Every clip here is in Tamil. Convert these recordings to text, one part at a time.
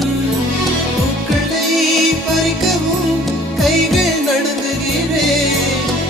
முருகன் பூக்களை பறிக்கவும் கைகள் நடுங்குகிறே.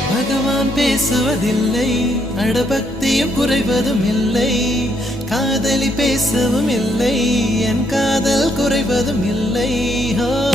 பகவான் பேசுவதில்லை அடபக்தியும் குறைவதும் இல்லை. காதலி பேசவும் இல்லை என் காதல் குறைவதும் இல்லை. ஹோ.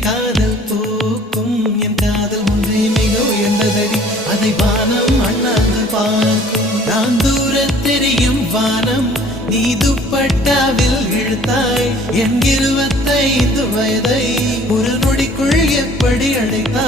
காதல் பூக்கும். என் காதல் ஒன்றே மிக உயர்ந்ததடி அதை வா அண்ணாந்து பார்க்கும் நான் தூர தெரியும் வானம் நீ துப்பட்டாவில் இழுத்தாய். என் இருபத்தைந்து வயதை ஒரு நொடிக்குள் எப்படி அடைத்தாய்?